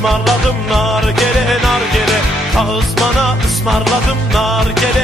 ısmarladım nargele nargele. Kağızmana ısmarladım nargele.